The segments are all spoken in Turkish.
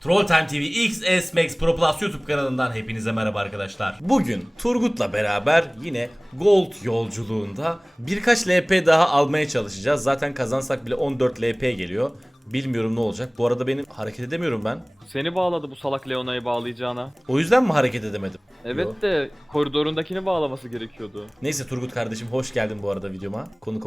Troll Time TV XS Max Pro Plus YouTube kanalından hepinize merhaba arkadaşlar. Bugün Turgut'la beraber yine Gold yolculuğunda birkaç LP daha almaya çalışacağız. Zaten kazansak bile 14 LP geliyor. Bilmiyorum ne olacak. Bu arada benim hareket edemiyorum ben. Seni bağladı bu salak Leona'yı bağlayacağına. O yüzden mi hareket edemedim? Evet Yo. de koridorundakini bağlaması gerekiyordu. Neyse Turgut kardeşim hoş geldin bu arada videoma. Konuk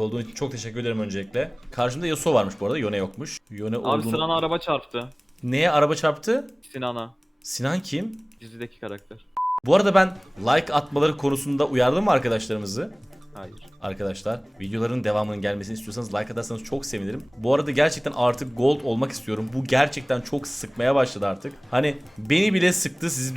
olduğun için çok teşekkür ederim öncelikle. Karşımda Yasuo varmış bu arada. Yone yokmuş. Yone Abi olduğunu... Sinan'a araba çarptı. Neye araba çarptı? Sinan'a. Sinan kim? Dizideki karakter. Bu arada ben like atmaları konusunda uyardım mı arkadaşlarımızı? Hayır. Arkadaşlar videoların devamının gelmesini istiyorsanız like atarsanız çok sevinirim. Bu arada gerçekten artık gold olmak istiyorum. Bu gerçekten çok sıkmaya başladı artık. Hani beni bile sıktı sizi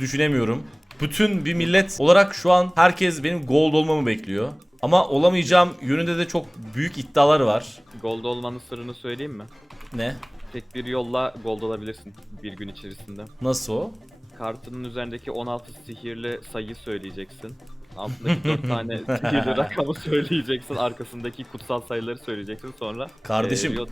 düşünemiyorum. Bütün bir millet olarak şu an herkes benim gold olmamı bekliyor. Ama olamayacağım yönünde de çok büyük iddialar var. Gold olmanın sırrını söyleyeyim mi? Ne? Tek bir yolla gold olabilirsin bir gün içerisinde. Nasıl o? Kartının üzerindeki 16 sihirli sayı söyleyeceksin. Altındaki 4 tane sihirli rakamı söyleyeceksin. Arkasındaki kutsal sayıları söyleyeceksin. Sonra Kardeşim. e, Riot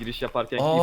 giriş yaparken Aa.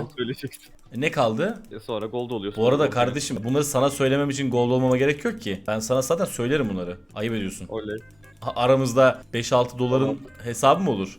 ismini ve söyleyeceksin. Ne kaldı? E, Sonra gold oluyorsun. Bu arada Gold kardeşim bunları sana söylemem için gold olmama gerek yok ki. Ben sana zaten söylerim bunları. Ayıp ediyorsun. oluyorsun. Oley. Ha- Aramızda 5-6 doların hesabı mı olur?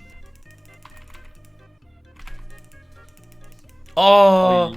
Aa! Ay.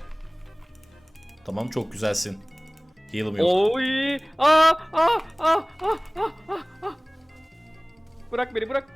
Tamam çok güzelsin. Heal'ım yok. Oy! Aa, aa, aa, aa, aa, aa. Bırak beni bırak.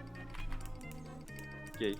Gay.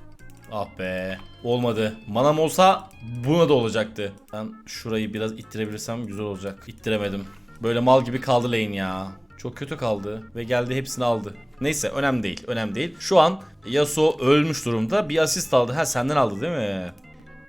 Ah be. Olmadı. Manam olsa buna da olacaktı. Ben şurayı biraz ittirebilirsem güzel olacak. İttiremedim. Böyle mal gibi kaldı lane ya. Çok kötü kaldı ve geldi hepsini aldı. Neyse önemli değil. Önemli değil. Şu an Yasuo ölmüş durumda. Bir asist aldı. Ha senden aldı değil mi?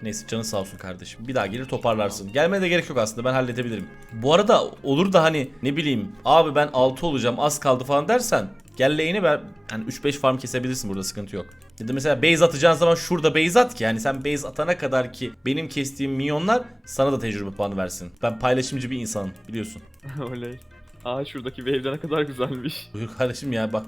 Neyse canı sağ olsun kardeşim. Bir daha gelir toparlarsın. Gelmeye de gerek yok aslında ben halledebilirim. Bu arada olur da hani ne bileyim abi ben 6 olacağım az kaldı falan dersen gel lane'i ver. Yani 3-5 farm kesebilirsin burada sıkıntı yok. Ya da mesela base atacağın zaman şurada base at ki yani sen base atana kadar ki benim kestiğim minyonlar sana da tecrübe puanı versin. Ben paylaşımcı bir insanım biliyorsun. Oley. Aa şuradaki wave'de ne kadar güzelmiş. Buyur kardeşim ya bak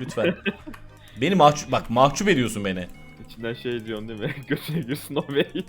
lütfen. beni mahcup bak mahcup ediyorsun beni. İçinden şey diyorsun değil mi? Götüne girsin o wave.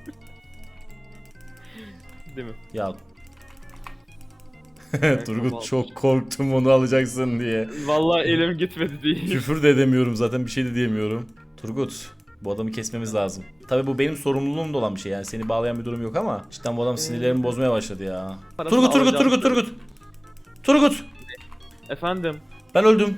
değil mi? Ya Turgut çok korktum onu alacaksın diye. Vallahi elim gitmedi değil. Küfür de edemiyorum zaten bir şey de diyemiyorum. Turgut bu adamı kesmemiz lazım. Tabii bu benim sorumluluğum da olan bir şey yani seni bağlayan bir durum yok ama cidden bu adam sinirlerimi bozmaya başladı ya. Parasını Turgut Turgut. Turgut Turgut. Turgut Efendim. ben öldüm.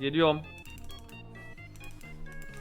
Geliyorum.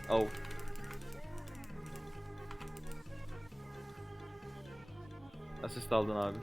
Oh. Asist aldın abi.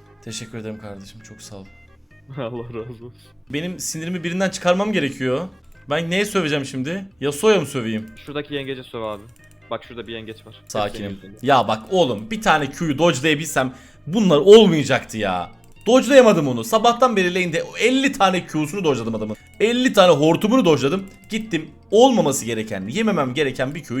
Teşekkür ederim kardeşim çok sağ ol. Allah razı olsun. Benim sinirimi birinden çıkarmam gerekiyor. Ben neye söveceğim şimdi? Yasuo'ya mı söveyim? Şuradaki yengece söv abi. Bak şurada bir yengeç var. Sakinim. Ya bak oğlum bir tane Q'yu dodge'layabilsem bunlar olmayacaktı ya. Dodge'layamadım onu. Sabahtan beri lane'de 50 tane Q'sunu dodge'ladım adamın. 50 tane hortumunu dodge'ladım. Gittim olmaması gereken, yememem gereken bir Q'yu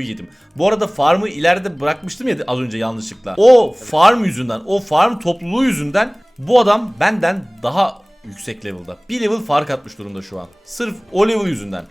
yedim. Bu arada farmı ileride bırakmıştım ya az önce yanlışlıkla. O farm yüzünden, o farm topluluğu yüzünden bu adam benden daha yüksek level'da. Bir level fark atmış durumda şu an. Sırf o level yüzünden.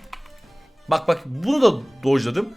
Bak bak bunu da dojladım.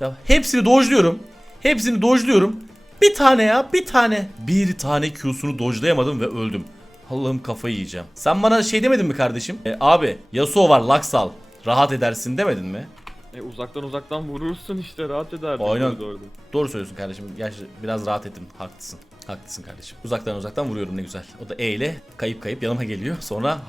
Ya hepsini dojluyorum. Hepsini dojluyorum. Bir tane ya bir tane. Bir tane Q'sunu dojlayamadım ve öldüm. Allah'ım kafayı yiyeceğim. Sen bana şey demedin mi kardeşim? E, abi Yasuo var Lux al. Rahat edersin demedin mi? E uzaktan uzaktan vurursun işte rahat eder. Aynen. Doğru. Doğru söylüyorsun kardeşim. Gerçi biraz rahat ettim. Haklısın. Haklısın kardeşim. Uzaktan uzaktan vuruyorum ne güzel. O da E ile kayıp kayıp yanıma geliyor. Sonra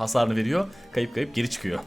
hasarını veriyor. Kayıp kayıp geri çıkıyor.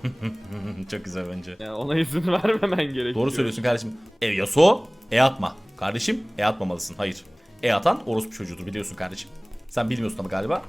Çok güzel bence. Yani ona izin vermemen gerekiyor. Doğru söylüyorsun kardeşim. E Yasuo E atma. Kardeşim E atmamalısın. Hayır. E atan orospu çocuğudur biliyorsun kardeşim. Sen bilmiyorsun ama galiba.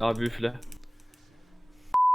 Abi üfle.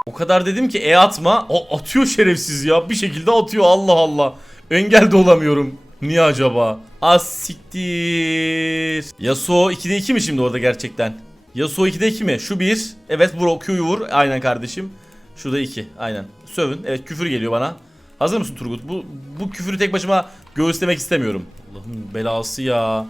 O kadar dedim ki E atma. O atıyor şerefsiz ya. Bir şekilde atıyor Allah Allah. Engel de olamıyorum. Niye acaba? Az siktir. Yasuo 2'de 2 mi şimdi orada gerçekten? Yasuo 2'de 2 mi? Şu 1. Evet vur Q'yu vur. Aynen kardeşim. Şurada 2. Aynen. Sövün. Evet küfür geliyor bana. Hazır mısın Turgut? Bu bu küfürü tek başıma göğüslemek istemiyorum. Allah'ın belası ya.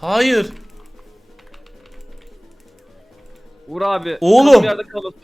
Hayır. Vur abi. Oğlum.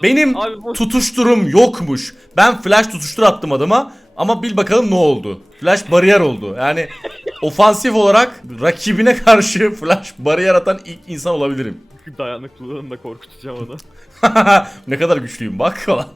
Benim Abi vur. tutuşturum yokmuş. Ben flash tutuştur attım adıma ama bil bakalım ne oldu. Flash bariyer oldu. Yani ofansif olarak rakibine karşı flash bariyer atan ilk insan olabilirim. Dayanıklılığınla korkutacağım onu. ne kadar güçlüyüm bak falan.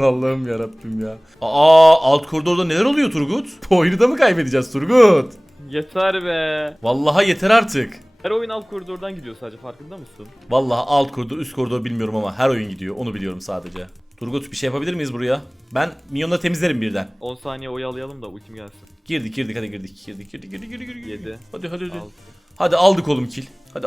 Allah'ım yarabbim ya. Aa alt koridorda neler oluyor Turgut? Oyunu da mı kaybedeceğiz Turgut? Yeter be. Vallahi yeter artık. Her oyun alt koridordan gidiyor sadece farkında mısın? Vallahi alt koridor üst koridor bilmiyorum ama her oyun gidiyor onu biliyorum sadece. Turgut bir şey yapabilir miyiz buraya? Ben minyonla temizlerim birden. 10 saniye oyalayalım da ultim gelsin. Girdik girdik hadi girdik girdik girdik girdik girdik girdik. Yedi. Hadi hadi hadi. Altı. Hadi aldık oğlum kill. Hadi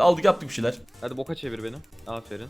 aldık yaptık bir şeyler. Hadi boka çevir beni. Aferin.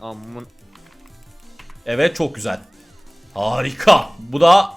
Amın. Evet çok güzel. Harika. Bu da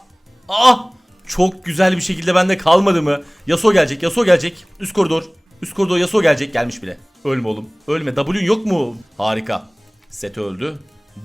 ah çok güzel bir şekilde bende kalmadı mı? Yasuo gelecek. Yasuo gelecek. Üst koridor. Üst koridor Yasuo gelecek. Gelmiş bile. Ölme oğlum. Ölme. W'un yok mu? Harika. Set öldü.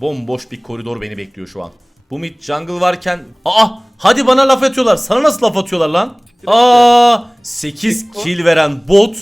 Bomboş bir koridor beni bekliyor şu an. Bu mid jungle varken Aa hadi bana laf atıyorlar. Sana nasıl laf atıyorlar lan? Aa 8 kill veren bot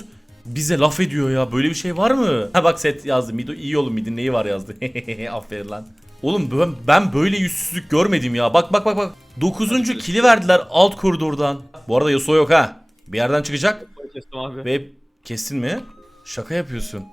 bize laf ediyor ya. Böyle bir şey var mı? Ha bak set yazdı. Mid iyi oğlum midin neyi var yazdı. Aferin lan. Oğlum ben, ben böyle yüzsüzlük görmedim ya. Bak bak bak bak. 9. kili verdiler alt koridordan. Bu arada Yasuo yok ha. Bir yerden çıkacak Kestim abi. ve kestin mi? Şaka yapıyorsun.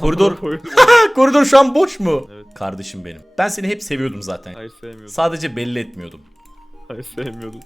Koridor koridor şu an boş mu? Evet. Kardeşim benim. Ben seni hep seviyordum zaten. Hayır sevmiyordum. Sadece belli etmiyordum. Hayır sevmiyordum.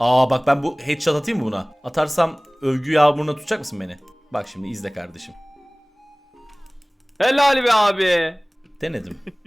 Aa bak ben bu headshot atayım mı buna? Atarsam övgü yağmuruna tutacak mısın beni? Bak şimdi izle kardeşim. Helal be abi. Denedim.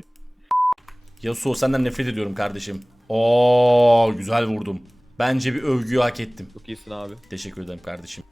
Yasuo senden nefret ediyorum kardeşim. Oo güzel vurdum. Bence bir övgüyü hak ettim. Çok iyisin abi. Teşekkür ederim kardeşim.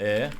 E.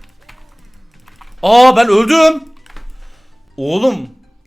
Aa ben öldüm. Oğlum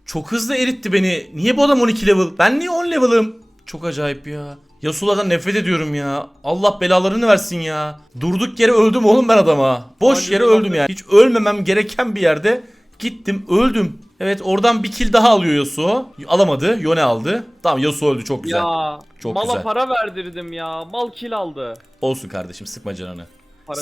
çok hızlı eritti beni. Niye bu adam 12 level? Ben niye 10 level'ım? Çok acayip ya. Yasuo'dan nefret ediyorum ya. Allah belalarını versin ya. Durduk yere öldüm oğlum ben adama. Boş yere öldüm bak. ya. Hiç ölmemem gereken bir yerde gittim öldüm. Evet oradan bir kill daha alıyor Yasuo. Alamadı. Yone aldı. Tamam Yasuo öldü çok güzel. Ya Çok mala güzel. para verdirdim ya. Mal kill aldı. Olsun kardeşim sıkma canını. Para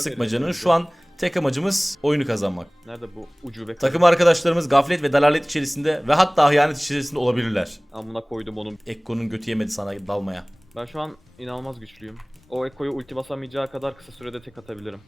Sıkma canını. Şu an tek amacımız oyunu kazanmak. Nerede bu ucube Takım arkadaşlarımız gaflet ve dalalet içerisinde ve hatta hıyanet içerisinde olabilirler. Amına koydum onun. Ekko'nun götü yemedi sana dalmaya. Ben şu an inanılmaz güçlüyüm. O Ekko'yu ulti basamayacağı kadar kısa sürede tek atabilirim.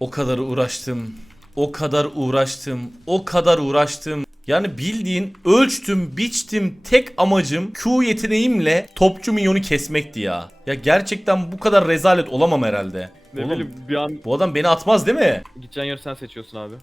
O kadar uğraştım. O kadar uğraştım. O kadar uğraştım. Yani bildiğin ölçtüm, biçtim. Tek amacım Q yeteneğimle topçu minyonu kesmekti ya. Ya gerçekten bu kadar rezalet olamam herhalde. Ne Oğlum, bileyim bir an bu adam beni atmaz değil mi? gideceğin yeri sen seçiyorsun abi.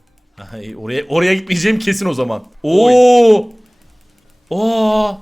Ay, oraya oraya gitmeyeceğim kesin o zaman. Oo! Oo!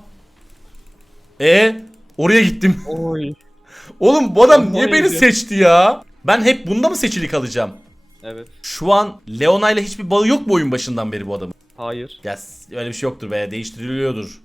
E oraya gittim. Oy. Oğlum bu adam niye beni seçti ya? Ben hep bunda mı seçili kalacağım? Evet. Şu an Leona ile hiçbir bağı yok mu oyun başından beri bu adamın? Hayır. Ya öyle bir şey yoktur be değiştiriliyordur.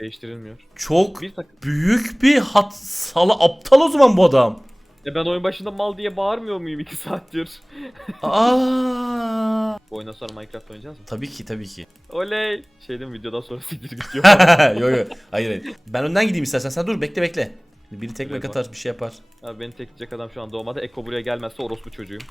Değiştirilmiyor. Çok Bir takım. büyük bir hat salı aptal o zaman bu adam. E ben oyun başında mal diye bağırmıyor muyum 2 saattir? Aa! Bu oyundan sonra Minecraft oynayacağız mı? Tabii ki tabii ki. Oley! Şey değil mi videodan sonra siktir git diyor. yok yok. Hayır hayır. Ben önden gideyim istersen. Sen dur bekle bekle. Biri tekmek atar bir şey yapar. Abi beni tekleyecek adam şu an doğmada. Eko buraya gelmezse orospu çocuğuyum.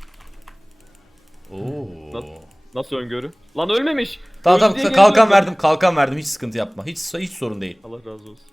Oo. Nasıl? Nasıl öngörü? Lan ölmemiş! Tamam Öldü tamam kalkan döndü. verdim kalkan verdim hiç sıkıntı yapma hiç hiç sorun değil. Allah razı olsun.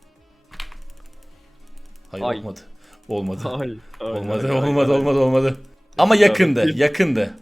Hayır Ay. olmadı. Olmadı. Ay. ay, olmadı ay, ay, olmadı ay. olmadı olmadı. Ama yakındı yakındı.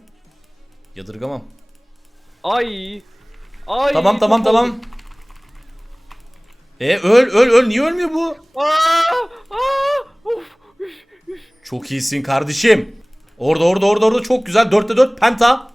Yadırgamam. Ay. Ay. Tamam tamam tamam. oldu. E öl öl öl niye ölmüyor bu? Aa! Aa! Of! Çok iyisin kardeşim. Orada orada orada orada çok güzel 4'te 4 penta.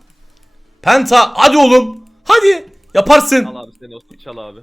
Penta hadi oğlum. Hadi yaparsın. Al abi seni olsun çal abi.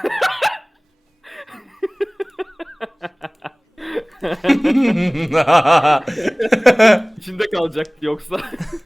İçinde kalacak yoksa.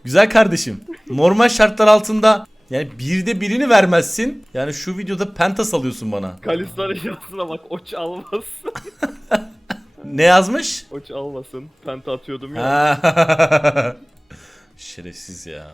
güzel kardeşim. Normal şartlar altında yani birde birini vermezsin. Yani şu videoda penta salıyorsun bana. Kalistar'ın yazısına bak oç almasın. Ne yazmış? Oç almasın. Penta atıyordum ya. Şerefsiz ya.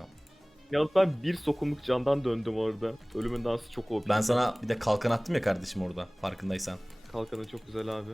Yalnız ben bir sokumluk candan döndüm orada. Ölümün dansı çok OP. Ben sana bir de kalkan attım ya kardeşim orada farkındaysan. Kalkanı çok güzel abi.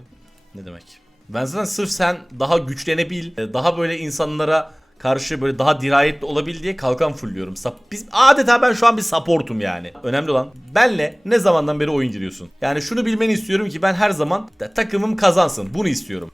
Ne demek? Ben zaten sırf sen daha güçlenebil, daha böyle insanlara karşı böyle daha dirayetli olabil diye kalkan fullüyorum. Sap biz adeta ben şu an bir supportum yani. Önemli olan benle ne zamandan beri oyun giriyorsun. Yani şunu bilmeni istiyorum ki ben her zaman takımım kazansın. Bunu istiyorum.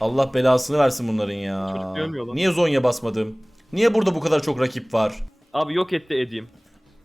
Allah belasını versin bunların ya. Niye Zonya basmadım? Niye burada bu kadar çok rakip var? Abi yok etti edeyim.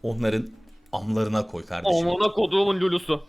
Onların amlarına koy kardeşim. Amına koduğumun lulusu.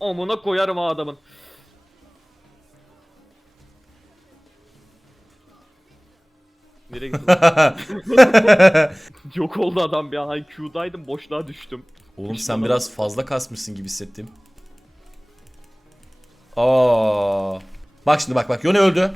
Amına koyarım adamın. Nereye gittin? Yok oldu adam bir an. Hani Q'daydım boşluğa düştüm. Oğlum İşte sen bana biraz fazla kasmışsın gibi hissettim. Aa. Bak şimdi bak bak Yone öldü.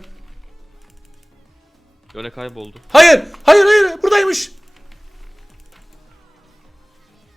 Öyle kayboldu. Hayır, hayır, hayır. Buradaymış.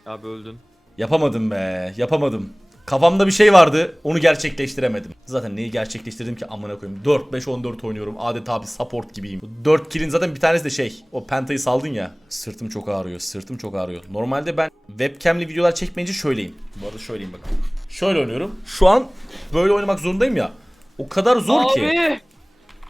Abi öldün. Yapamadım be. Yapamadım. Kafamda bir şey vardı. Onu gerçekleştiremedim. Zaten neyi gerçekleştirdim ki amına koyayım. 4 5 14 oynuyorum. Adeta bir support gibiyim. 4 kill'in zaten bir tanesi de şey. O pentayı saldın ya. Sırtım çok ağrıyor. Sırtım çok ağrıyor. Normalde ben webcam'li videolar çekmeyince şöyleyim. Bu arada şöyleyim bakın. Şöyle oynuyorum. Şu an böyle oynamak zorundayım ya. O kadar zor ki. Abi!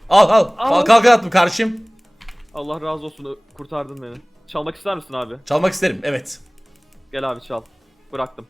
Al al. Al. Kalk attım karşım. Allah razı olsun kurtardın beni. Çalmak ister misin abi? Çalmak isterim. Evet. Gel abi çal. Bıraktım.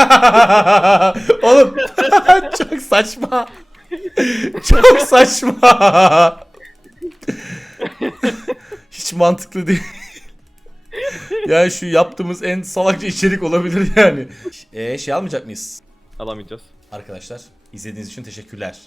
Oğlum çok saçma. Çok saçma. Hiç mantıklı değil. yani şu yaptığımız en salakça içerik olabilir yani. Eee şey almayacak mıyız? Alamayacağız. Arkadaşlar izlediğiniz için teşekkürler.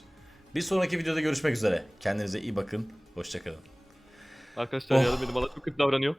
Bir sonraki videoda görüşmek üzere. Kendinize iyi bakın. Hoşçakalın. Arkadaşlar Oh. yardım edin bana çok kötü davranıyor.